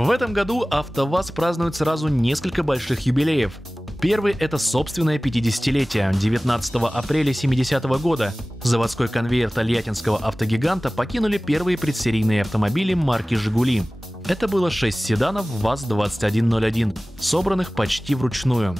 В этом году АвтоВАЗ празднует сразу несколько больших юбилеев. Первый – это собственное 50-летие. 19 апреля 70 -го года заводской конвейер тольяттинского автогиганта покинули первые предсерийные автомобили марки «Жигули». Это было 6 седанов ВАЗ-2101, собранных почти вручную.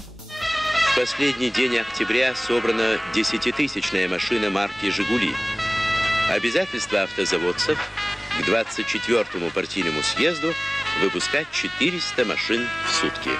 В последний день октября собрана десятитысячная машина марки «Жигули». Обязательство автозаводцев к 24-му партийному съезду выпускать 400 машин в сутки.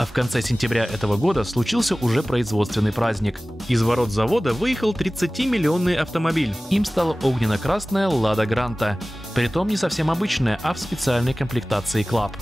А в конце сентября этого года случился уже производственный праздник. Из ворот завода выехал 30-миллионный автомобиль. Им стала огненно-красная «Лада Гранта». Притом не совсем обычная, а в специальной комплектации «Club».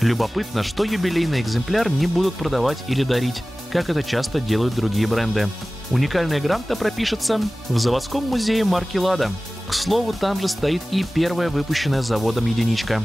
Любопытно, что юбилейный экземпляр не будут продавать или дарить, как это часто делают другие бренды. Уникальная гранта пропишется в заводском музее марки «Лада». К слову, там же стоит и первая выпущенная заводом единичка.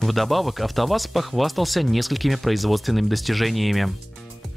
Вдобавок, АвтоВАЗ похвастался несколькими производственными достижениями.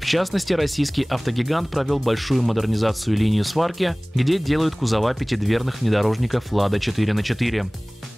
В частности, российский автогигант провел большую модернизацию линии сварки, где делают кузова пятидверных внедорожников «Лада 4 на 4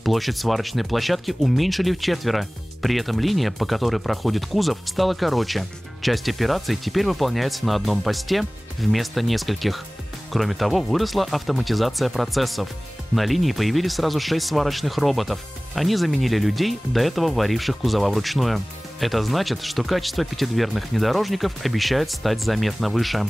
Площадь сварочной площадки уменьшили в четверо, при этом линия, по которой проходит кузов, стала короче. Часть операций теперь выполняется на одном посте вместо нескольких. Кроме того, выросла автоматизация процессов. На линии появились сразу 6 сварочных роботов. Они заменили людей, до этого варивших кузова вручную. Это значит, что качество пятидверных внедорожников обещает стать заметно выше.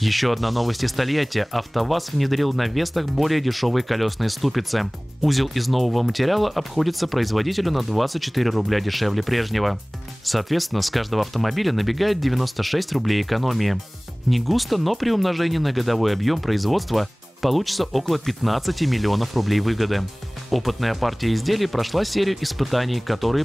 Еще одна новость из Тольятти. АвтоВАЗ внедрил на Вестах более дешевые колесные ступицы. Узел из нового материала обходится производителю на 24 рубля дешевле прежнего. Соответственно, с каждого автомобиля набегает 96 рублей экономии. Не густо, но при умножении на годовой объем производства получится около 15 миллионов рублей выгоды. Опытная партия изделий прошла серию испытаний, которые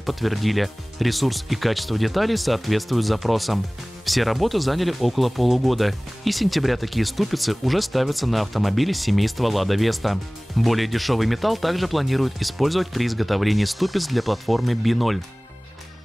подтвердили, ресурс и качество деталей соответствуют запросам. Все работы заняли около полугода, и с сентября такие ступицы уже ставятся на автомобили семейства Лада Веста. Более дешевый металл также планируют использовать при изготовлении ступиц для платформы B0.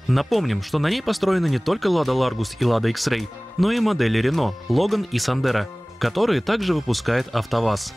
Напомним, что на ней построены не только Lada Largus и Lada X-Ray, но и модели Renault, Logan и Sandero, которые также выпускает АвтоВАЗ.